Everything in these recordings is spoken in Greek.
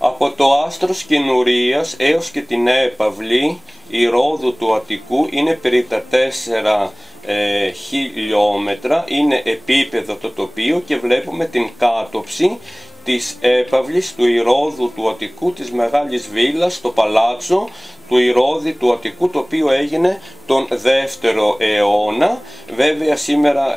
Από το άστρος Κινουρίας έως και την έπαυλη η ρόδου του Αττικού είναι περί τα 4 ε, χιλιόμετρα, είναι επίπεδο το τοπίο και βλέπουμε την κάτοψη της έπαυλης του Ηρώδου του Αττικού της Μεγάλης Βίλας στο Παλάτσο του Ηρώδη του Αττικού το οποίο έγινε τον δεύτερο αιώνα. Βέβαια σήμερα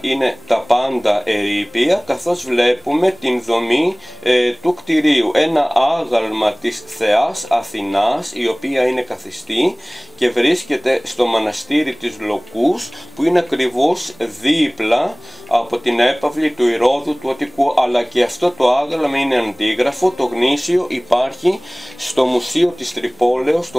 είναι τα πάντα ερήπια καθώς βλέπουμε την δομή ε, του κτηρίου. Ένα άγαλμα της Θεάς Αθηνάς η οποία είναι καθιστή και βρίσκεται στο μοναστήρι της Λοκούς που είναι ακριβώς δίπλα από την έπαυλη του Ηρώδου του Αττικού αλλά και αυτό το άγαλμα είναι αντίγραφο, το γνήσιο υπάρχει στο Μουσείο της Τρυπόλεως το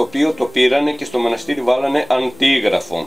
οποίο το πήρανε και στο μοναστήρι βάλανε αντίγραφο.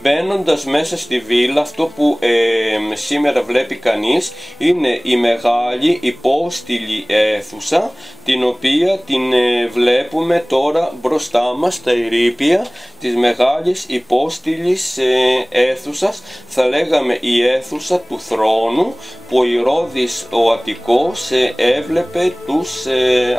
Μπαίνοντας μέσα στη βίλα αυτό που ε, σήμερα βλέπει κανείς είναι η μεγάλη υπόστηλη αίθουσα την οποία την ε, βλέπουμε τώρα μπροστά μας στα ερήπια της μεγάλης υπόστηλης ε, αίθουσας θα λέγαμε η αίθουσα του θρόνου που ο Ηρώδης ο Αττικός ε, έβλεπε τους ε,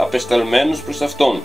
απεσταλμένους προς αυτόν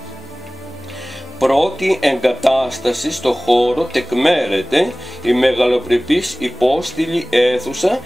πρώτη εγκατάσταση στο χώρο τεκμέρεται η μεγαλοπρεπής υπόστηλη αίθουσα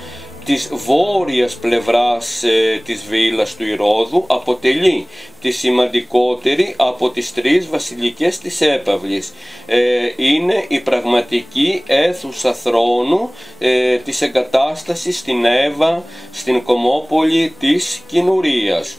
της βόρειας πλευράς ε, της βίλας του Ηρώδου αποτελεί τη σημαντικότερη από τις τρεις βασιλικές της έπαυλης. Ε, είναι η πραγματική αίθουσα θρόνου ε, της εγκατάστασης στην Εύα, στην Κομόπολη της Κινουρίας.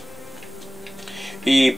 Η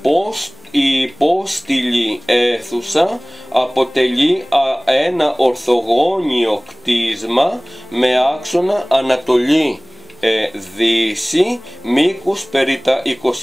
η υπόστηλη αίθουσα αποτελεί ένα ορθογώνιο κτίσμα με άξονα Ανατολή ε, Δύση μήκους περί τα 24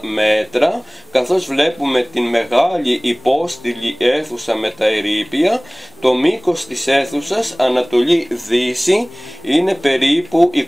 μέτρα καθώς βλέπουμε την μεγάλη υπόστηλη αίθουσα με τα ερήπια το μήκος της αίθουσας Ανατολή Δύση είναι περίπου 24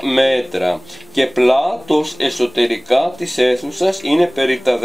μέτρα και πλάτος εσωτερικά της αίθουσας είναι περί τα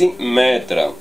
16 μέτρα.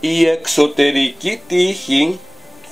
Η εξωτερική τύχη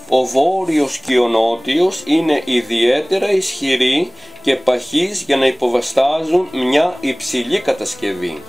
ο βόρειος και ο νότιος είναι ιδιαίτερα ισχυροί και παχείς για να υποβαστάζουν μια υψηλή κατασκευή.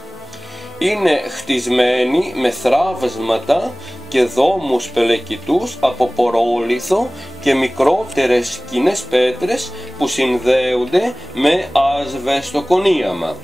Είναι χτισμένοι με θράβασματα και δόμους πελεκητούς από πορόλιθο και μικρότερες κοινές πέτρες που συνδέονται με ασβεστοκονίαμα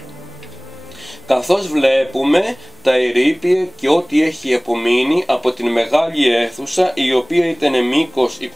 καθώς βλέπουμε τα ερήπια και ό,τι έχει απομείνει από την μεγάλη αίθουσα η οποία ήταν μήκος 24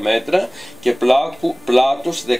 μέτρα και πλάκου, πλάτος 16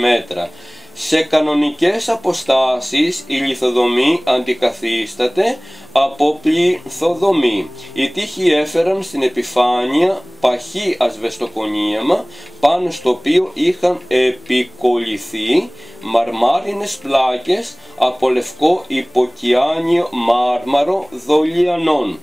μέτρα. Σε κανονικές αποστάσεις η λιθοδομή αντικαθίσταται από πληθοδομή. Οι τείχοι έφεραν στην επιφάνεια παχύ ασβεστοκονίαμα πάνω στο οποίο είχαν επικολληθεί μαρμάρινες πλάκες από λευκό υποκιάνιο μάρμαρο δολιανών.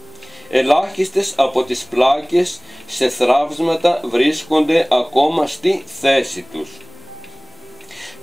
Ελάχιστες από τις πλάκες σε θράψματα βρίσκονται ακόμα στη θέση τους.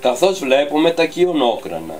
Καθώς βλέπουμε τα κοιονόκρανα.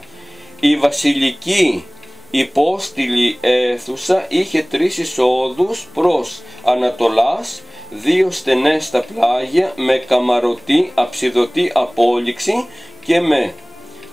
Η βασιλική υπόστηλη αίθουσα είχε τρεις εισόδους προς Ανατολάς, δύο στενές στα πλάγια με καμαρωτή αψιδωτή απόλυξη και με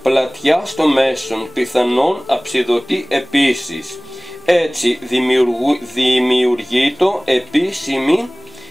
πλατιά στο μέσον, πιθανόν αψιδωτή επίσης. Έτσι δημιουργεί το επίσημη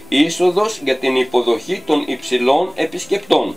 είσοδος για την υποδοχή των υψηλών επισκεπτών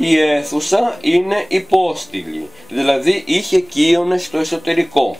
η αίθουσα είναι υπόστηλη, δηλαδή είχε κύονες στο εσωτερικό.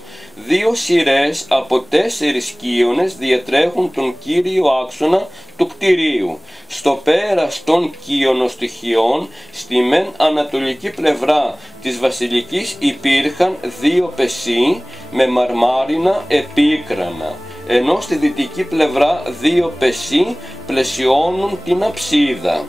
Δύο σειρές από τέσσερις κύονες διατρέχουν τον κύριο άξονα του κτηρίου. Στο πέρας των κύονοστοιχειών, στη μεν ανατολική πλευρά της βασιλικής υπήρχαν δύο πεσί με μαρμάρινα επίκρανα ενώ στη δυτική πλευρά δύο πεσί πλαισιώνουν την αψίδα.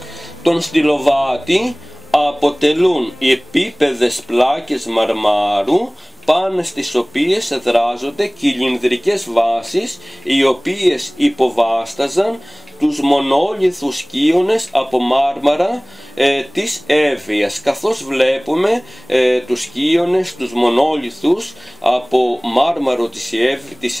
Τον στυλοβάτη αποτελούν οι επίπεδες πλάκες μαρμάρου πάνω στις οποίες δράζονται κυλινδρικές βάσεις οι οποίες υποβάσταζαν τους μονόλιθους κύονες από μάρμαρα ε, της Εύβοιας καθώς βλέπουμε ε, τους κύονες, τους μονόλιθους από μάρμαρο της, Εύ, της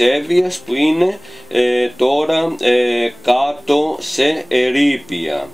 Εύβοιας που είναι ε, τώρα ε, κάτω σε ερήπια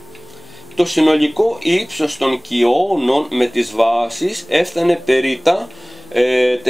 Το συνολικό ύψος των κοιώνων με τις βάσεις έφτανε περί τα 4,5 ε,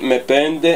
με 5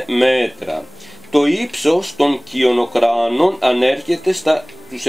μέτρα. Το ύψος των κοιονοκράνων ανέρχεται στα τους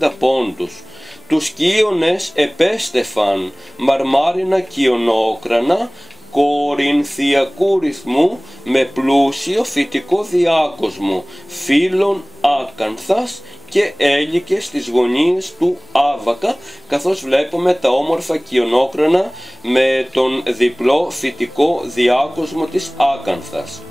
70 πόντους. Τους κύονες επέστεφαν μαρμάρινα κοιονόκρανα κορινθιακού ρυθμού με πλούσιο φυτικό διάκοσμο, φύλων άκανθας και έλικε στις γωνίες του Άβακα, καθώς βλέπουμε τα όμορφα κοιονόκρανα με τον διπλό φυτικό διάκοσμο της άκανθας.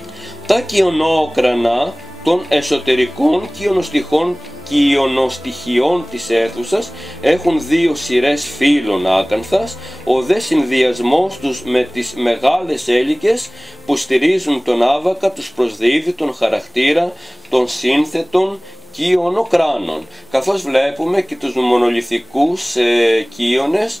Τα κοιονόκρανα των εσωτερικών κοιονοστοιχών κοιονοστοιχειών της αίθουσας έχουν δύο σειρές φύλων άκανθας, ο δε συνδυασμός τους με τις μεγάλες έλικες που στηρίζουν τον άβακα τους προσδίδει τον χαρακτήρα των σύνθετων κοιονοκράνων, καθώς βλέπουμε και τους μονολιθικούς ε, κύονες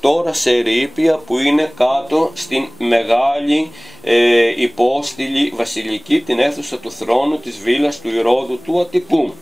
τώρα σε ρήπια που είναι κάτω στην μεγάλη ε, υπόστηλη βασιλική την αίθουσα του θρόνου της βίλας του Ηρώδου του Αττικού.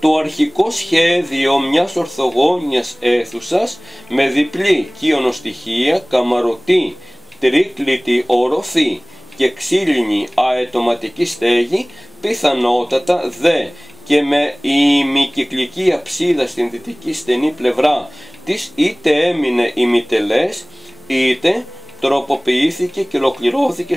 Το αρχικό σχέδιο μιας ορθογόνιας αίθουσας με διπλή κοιονοστοιχεία, καμαρωτή, τρίκλητη οροφή και ξύλινη αετοματική στέγη πιθανότατα δε και με ημικυκλική αψίδα στην δυτική στενή πλευρά της είτε έμεινε ημιτελές είτε τροποποιήθηκε και ολοκληρώθηκε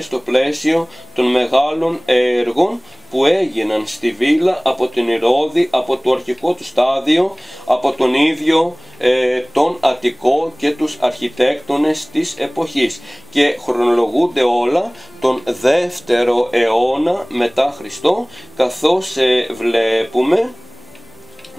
στο πλαίσιο των μεγάλων έργων που έγιναν στη Βίλα από την Ηρώδη, από το αρχικό του στάδιο, από τον ίδιο ε, τον Αττικό και τους αρχιτέκτονες της εποχής. Και χρονολογούνται όλα τον δεύτερο αιώνα μετά Χριστό καθώς ε, βλέπουμε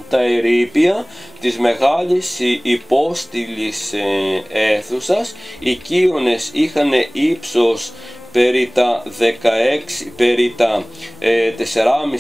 τα ερήπια της μεγάλης υπόστηλης ε, αίθουσας. Οι κύονες είχαν ύψος περί τα 16, περί τα 4,5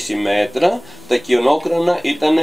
ε, μέτρα, τα κοιονόκρανα ήταν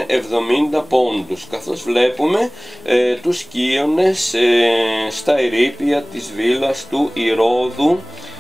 70 πόντους, καθώς βλέπουμε ε, τους κύονες ε, στα ερήπια της βίλας του Ηρώδου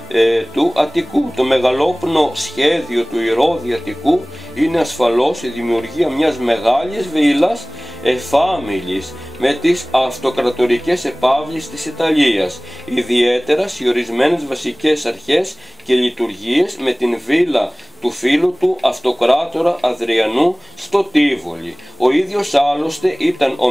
ε, του Αττικού. Το μεγαλόπνο σχέδιο του Ηρώδη Αττικού είναι ασφαλώς η δημιουργία μιας μεγάλης βίλας εφάμιλης με τις αυτοκρατορικές επαύλεις της Ιταλίας, ιδιαίτερα σε ορισμένες βασικές αρχές και λειτουργίες με την βίλα του φίλου του αυτοκράτορα Αδριανού στο Τίβολι. Ο ίδιος άλλωστε ήταν ο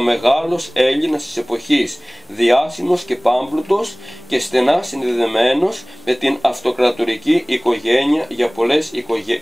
μεγάλος Έλληνας της εποχής, διάσημος και πάμπλουτος και στενά συνδεδεμένος με την αυτοκρατορική οικογένεια για πολλές,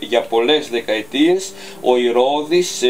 για πολλές δεκαετίες, ο Ηρώδης ε,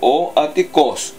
ο Αττικός.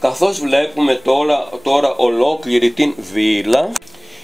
Καθώς βλέπουμε τώρα, τώρα ολόκληρη την βίλα,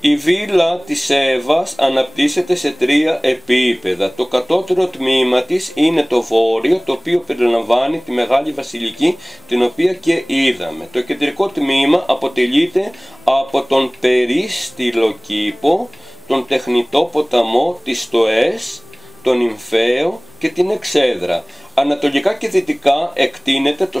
η βίλα της Εύας αναπτύσσεται σε τρία επίπεδα. Το κατώτερο τμήμα της είναι το βόρειο, το οποίο περιλαμβάνει τη Μεγάλη Βασιλική, την οποία και είδαμε. Το κεντρικό τμήμα αποτελείται από τον περίστηλο κήπο, τον τεχνητό ποταμό της Στοές, τον Ιμφαίο και την Εξέδρα. Ανατολικά και δυτικά εκτείνεται το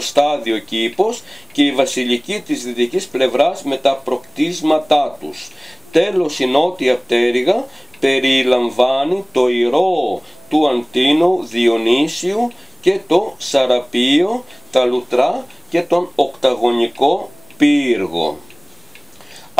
στάδιο κήπος και η βασιλική της δυτικής πλευράς με τα προκτίσματά τους. Τέλος η νότια πτέρυγα περιλαμβάνει το ηρώ του Αντίνου Διονύσιου και το Σαραπείο, τα Λουτρά και τον Οκταγωνικό Πύργο.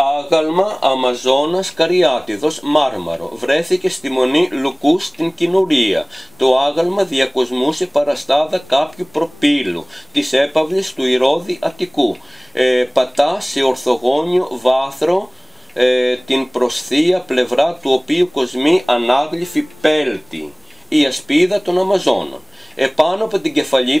Άγαλμα Αμαζόνας Καριάτιδος Μάρμαρο βρέθηκε στη Μονή Λουκού στην Κοινουρία. Το άγαλμα διακοσμούσε παραστάδα κάποιου προπύλου της έπαυλης του Ηρώδη Αττικού. Ε, πατά σε ορθογόνιο βάθρο ε, την προσθεία πλευρά του οποίου κοσμεί ανάγλυφη πέλτη, η ασπίδα των Αμαζόνων. Επάνω από την κεφαλή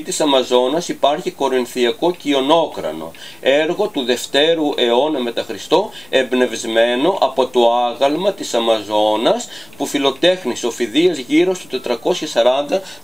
της Αμαζόνας υπάρχει κορινθιακό κοιονόκρανο, έργο του Δευτέρου αιώνα μετά Χριστό, εμπνευσμένο από το άγαλμα της Αμαζόνας που φιλοτέχνησε ο Φιδίας γύρω στο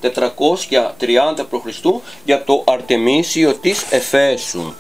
440-430 π.Χ. για το Αρτεμίσιο της Εφέσου.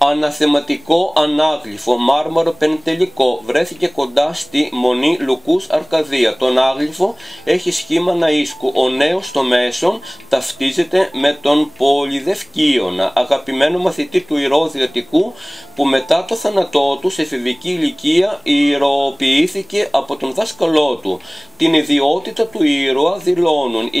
Αναθεματικό ανάγλυφο, μάρμαρο πεντελικό, βρέθηκε κοντά στη Μονή Λουκούς Αρκαδία. Τον άγλυφο έχει σχήμα ναΐσκου. Ο νέος στο μέσον ταυτίζεται με τον Πολυδευκίωνα, αγαπημένο μαθητή του Ηρώδιατικού που μετά το θάνατό του σε εφηβική ηλικία ηρωοποιήθηκε από τον δάσκαλό του. Την ιδιότητα του ήρωα δηλώνουν η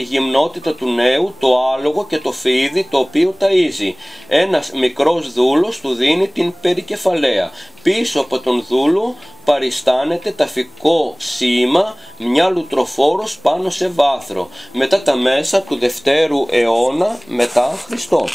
γυμνότητα του νέου, το άλογο και το φίδι το οποίο ταΐζει. Ένας μικρός δούλος του δίνει την περικεφαλαία. Πίσω από τον δούλο παριστάνεται ταφικό σήμα μια λουτροφόρος πάνω σε βάθρο. Μετά τα μέσα του δευτέρου αιώνα μετά Χριστό.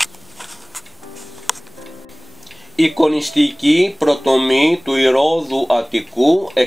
Εικονιστική προτομή του Ηρώδου Αττικού 101-178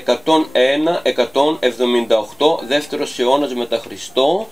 δεύτερος αιώνας μετά Χριστό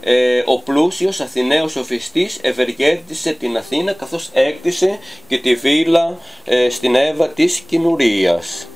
ε, ο πλούσιος Αθηναίος σοφιστής ευεργέτησε την Αθήνα καθώς έκτισε και τη βίλα ε, στην Εύα της Κινουρίας.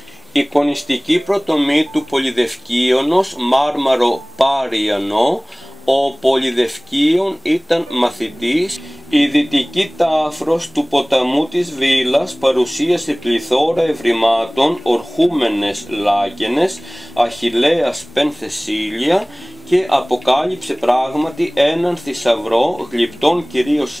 Εικονιστική προτομή του Πολυδευκίωνος Μάρμαρο Πάριανο ο Πολυδευκίων ήταν μαθητής η δυτική τάφρος του ποταμού της Βίλας παρουσίασε πληθώρα ευρημάτων, ορχούμενες λάκενες, αχιλέας πενθεσίλια και αποκάλυψε πράγματι έναν θησαυρό γλυπτών κυρίως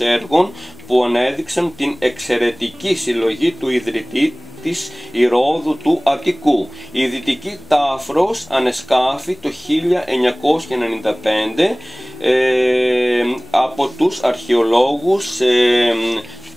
έργων που ανέδειξαν την εξαιρετική συλλογή του ιδρυτή της Ηρώδου του Αττικού. Η δυτική τάφρος ανεσκάφη το 1995 ε, από τους αρχαιολόγους ε,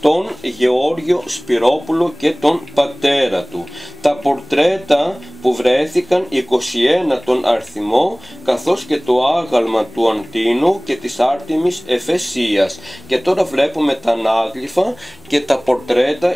τον Γεώργιο Σπυρόπουλο και τον πατέρα του. Τα πορτρέτα που βρέθηκαν 21 τον αριθμό καθώς και το άγαλμα του Αντίνου και της Άρτιμης Εφεσίας. Και τώρα βλέπουμε τα ανάγλυφα και τα πορτρέτα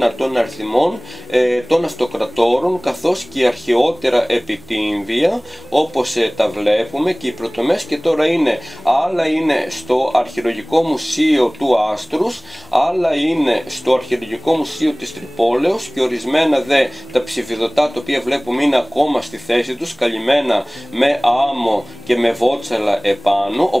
21 των αριθμών ε, των αυτοκρατόρων καθώς και η αρχαιότερα επιτύμβια όπως ε, τα βλέπουμε και οι πρωτομές. Και τώρα είναι άλλα είναι στο αρχαιολογικό μουσείο του Άστρους άλλα είναι στο αρχαιολογικό μουσείο της Τρυπόλεως και ορισμένα δε τα ψηφιδωτά τα οποία βλέπουμε είναι ακόμα στη θέση τους καλυμμένα με άμμο και με βότσαλα επάνω ο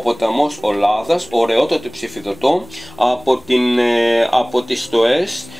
ποταμός Ολάδας, ωραιότατο ψηφιδωτό από, την, ε, από τις στοές ε,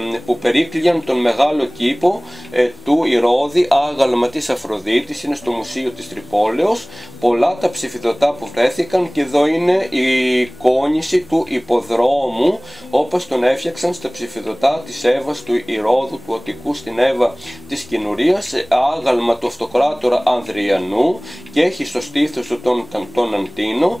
που περίκλειαν τον μεγάλο κήπο ε, του Ηρώδη άγαλμα της Αφροδίτης είναι στο Μουσείο της Τρυπόλεως. Πολλά τα ψηφιδωτά που βρέθηκαν και εδώ είναι η εικόνηση του υποδρόμου όπως τον έφτιαξαν στα ψηφιδωτά της Εύας του Ηρώδου του Οτικού στην Εύα της Κινουρίας άγαλμα του αυτοκράτορα Ανδριανού και έχει στο στήθος του τον, τον Αντίνο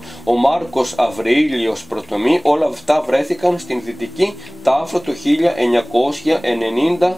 ο Μάρκος Αυρίλιος Πρωτομή. Όλα αυτά βρέθηκαν στην δυτική τάφρο του 1990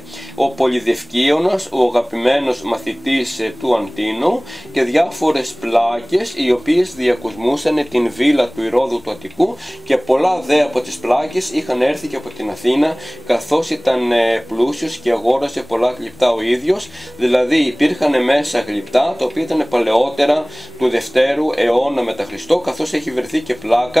ο Πολυδευκίωνας, ο αγαπημένος μαθητής ε, του Αντίνου και διάφορες πλάκες οι οποίες διακοσμούσαν την βίλα του Ηρώδου του Αττικού και πολλά δε από τις πλάκες είχαν έρθει και από την Αθήνα καθώς ήταν ε, πλούσιος και αγόρασε πολλά γλυπτά ο ίδιος. Δηλαδή υπήρχαν μέσα γλυπτά τα οποία ήταν παλαιότερα του Δευτέρου αιώνα μετά Χριστό καθώς έχει βρεθεί και πλάκα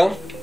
ε,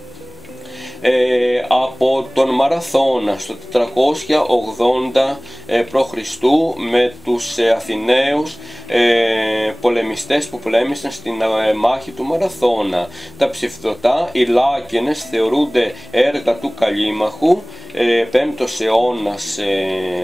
από τον Μαραθώνα στο 480 ε, π.Χ. με τους ε, Αθηναίους ε, πολεμιστές που πολέμησαν στην ε, μάχη του Μαραθώνα. Τα ψηφιδωτά, οι λάκενες θεωρούνται έργα του Καλίμαχου, 5ος αιώνας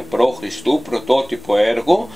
π.Χ. πρωτότυπο έργο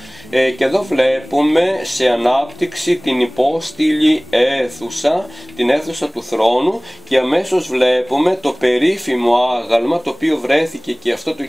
και εδώ βλέπουμε σε ανάπτυξη την υπόστηλη αίθουσα, την αίθουσα του θρόνου και αμέσως βλέπουμε το περίφημο άγαλμα το οποίο βρέθηκε και αυτό το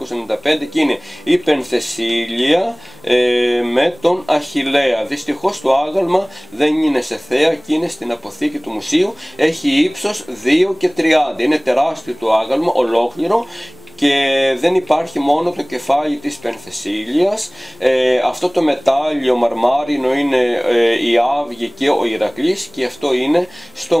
1995 και είναι η Πενθεσίλια ε, με τον Αχιλέα. Δυστυχώς το άγαλμα δεν είναι σε θέα και είναι στην αποθήκη του μουσείου. Έχει ύψος 2 και 30. Είναι τεράστιο το άγαλμα, ολόκληρο και δεν υπάρχει μόνο το κεφάλι της Πενθεσίλιας ε, αυτό το μετάλλιο μαρμάρινο είναι ε, η Άβγη και ο Ηρακλής και αυτό είναι στο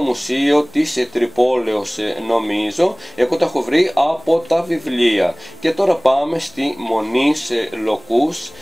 μουσείο της ε, Τρυπόλεως ε, νομίζω. Εγώ τα έχω βρει από τα βιβλία. Και τώρα πάμε στη Μονής Λοκούς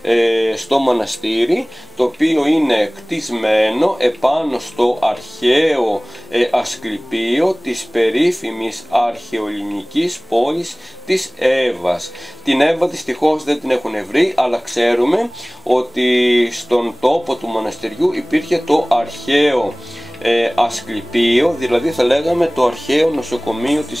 στο μοναστήρι το οποίο είναι κτισμένο επάνω στο αρχαίο ασκληπείο της περίφημης αρχαιολινικής πόλης της Εύας. Την Εύα δυστυχώς δεν την έχουν βρει, αλλά ξέρουμε ότι στον τόπο του μοναστηριού υπήρχε το αρχαίο ε, ασκληπείο, δηλαδή θα λέγαμε το αρχαίο νοσοκομείο της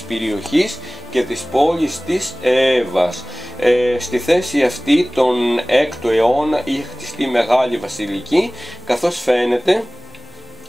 περιοχής και της πόλης της Εύας. Ε, στη θέση αυτή τον 6ο αιώνα είχε χτιστεί μεγάλη βασιλική, καθώς φαίνεται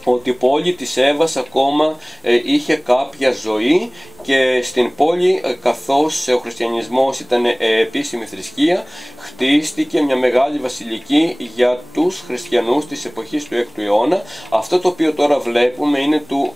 ότι η πόλη της Εύας ακόμα ε, είχε κάποια ζωή και στην πόλη ε, καθώς ο χριστιανισμός ήταν ε, επίσημη θρησκεία χτίστηκε μια μεγάλη βασιλική για τους χριστιανούς της εποχής του 6ου αιώνα. Αυτό το οποίο τώρα βλέπουμε είναι του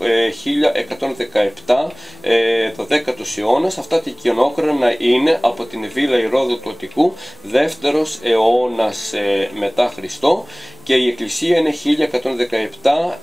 1117 το 10ος αιώνας. Αυτά τα οικειονόκρανα είναι από την Βίλα Ηρώδου του Οτικού δεύτερος αιώνας μετά Χριστό. Και η εκκλησία είναι 1117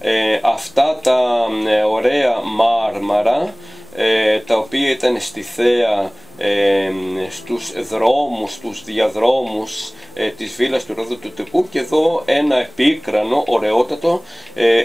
ε, ε, αυτά τα ε, ωραία μάρμαρα ε, τα οποία ήταν στη θέα ε, στους δρόμους, στους διαδρόμους της βίλας του Ρόδου του Τεκού και εδώ ένα επίκρανο ωραιότατο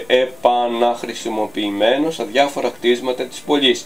επαναχρησιμοποιημένο στα διάφορα κτίσματα της πόλης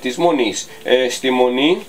της Μονής. στη Μονή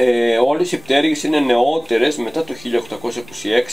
ε, όλες οι πτέρυγες είναι νεότερες μετά το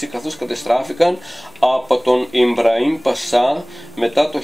1826 καθώς κατεστράφηκαν από τον Ιμπραήμ Πασά μετά το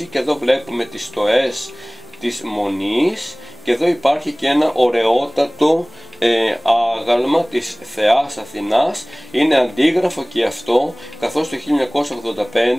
1826 και εδώ βλέπουμε τις στοές της Μονής. Και εδώ υπάρχει και ένα ωραιότατο ε, άγαλμα της Θεάς Αθηνάς είναι αντίγραφο και αυτό καθώς το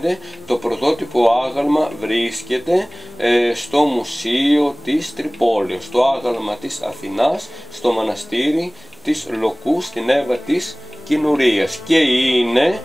1985 το πρωτότυπο άγαλμα βρίσκεται ε, στο Μουσείο της Τρυπόλεως. Το άγαλμα της Αθηνάς στο μοναστήρι της Λοκού στην Εύα της Κοινουρίας και είναι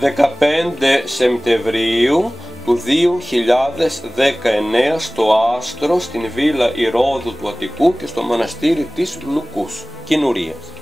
15 Σεπτεμβρίου του 2019 στο Άστρο, στην Βίλα Ηρώδου του Αττικού και στο μοναστήρι της Λουκούς, Κοινουρίας.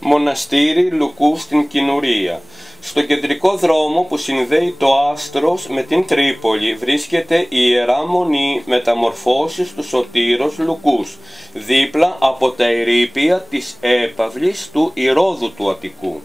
Μοναστήρι Λουκού στην Κοινουρία. Στο κεντρικό δρόμο που συνδέει το Άστρος με την Τρίπολη βρίσκεται η Ιερά Μονή Μεταμορφώσεις του Σωτήρος Λουκούς, δίπλα από τα ερήπια της έπαυλης του Ηρώδου του Αττικού.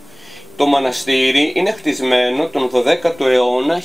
Το μοναστήρι είναι χτισμένο τον 12ο αιώνα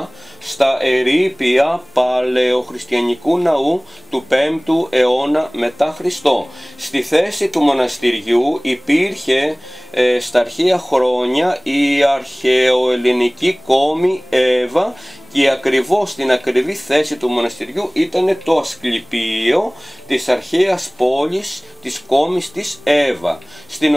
1117 στα ερήπια παλαιοχριστιανικού ναού του 5ου αιώνα μετά Χριστό. Στη θέση του μοναστηριού υπήρχε ε, στα αρχαία χρόνια η αρχαιοελληνική κόμη Εύα και ακριβώς στην ακριβή θέση του μοναστηριού ήταν το ασκληπείο της αρχαίας πόλης της κόμης της Εύα, στην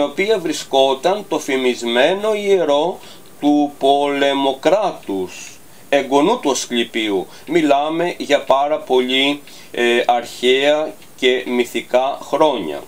οποία βρισκόταν το φημισμένο ιερό του πολεμοκράτους, εγγονού του ασκληπίου. Μιλάμε για πάρα πολύ ε, αρχαία και μυθικά χρόνια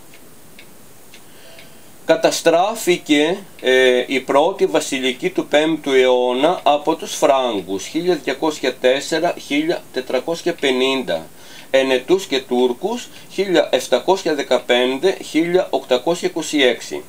καταστράφηκε ε, η πρώτη βασιλική του 5ου αιώνα από τους Φράγκους 1204-1450 Ενετούς και Τούρκους 1715-1826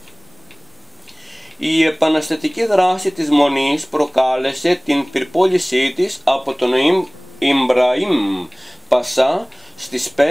η επαναστατική δράση της Μονής προκάλεσε την πυρπόλησή της από τον Ιμπραήμ Πασά στις 5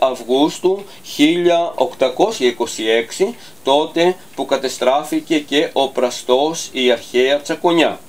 Αυγούστου 1826 τότε που κατεστράφηκε και ο πραστός η αρχαία τσακονιά.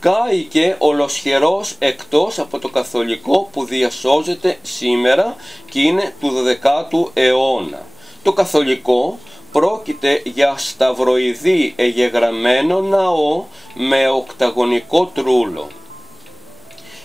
Κάηκε ολοσχερός εκτός από το καθολικό που διασώζεται σήμερα και είναι του 12ου αιώνα. Το καθολικό πρόκειται για σταυροειδή εγεγραμμένο ναό με οκταγωνικό τρούλο.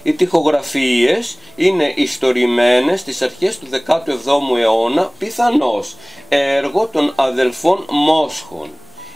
Οι τοιχογραφίες είναι ιστορημένες στις αρχές του 17ου αιώνα, πιθανώς έργο των αδελφών Μόσχων.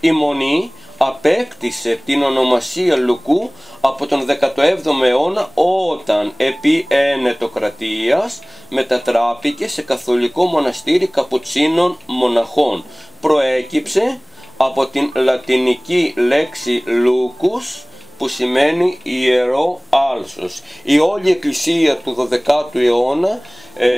Η Μονή απέκτησε την ονομασία Λουκού από τον 17ο αιώνα όταν επί ένετοκρατίας μετατράπηκε σε καθολικό μοναστήρι καπουτσίνων μοναχών. Προέκυψε από την λατινική λέξη Λούκους που σημαίνει ιερό άλσος. Η όλη εκκλησία του 12ου αιώνα ε,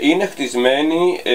είναι χτισμένη ε,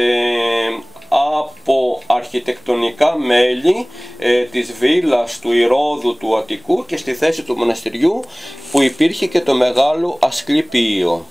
από αρχιτεκτονικά μέλη ε, της βίλας του Ηρώδου του Αττικού και στη θέση του μοναστηριού που υπήρχε και το μεγάλο ασκληπείο.